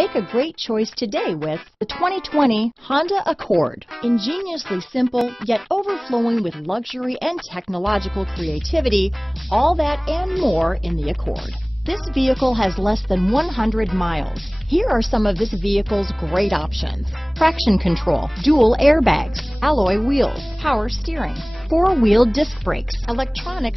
Make a great choice today with the 2020 Honda Accord. Ingeniously simple, yet overflowing with luxury and technological creativity, all that and more in the Accord. This vehicle has less than 100 miles. Here are some of this vehicle's great options. Traction control, dual airbags, alloy wheels, power steering, four-wheel disc brakes, electronic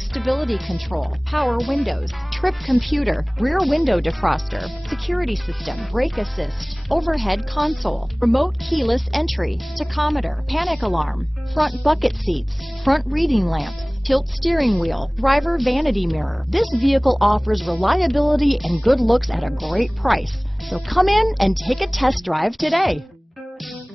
stability control, power windows, trip computer, rear window defroster, security system, brake assist, overhead console, remote keyless entry, tachometer, panic alarm, front bucket seats, front reading lamps, tilt steering wheel, driver vanity mirror. This vehicle offers reliability and good looks at a great price. So come in and take a test drive today.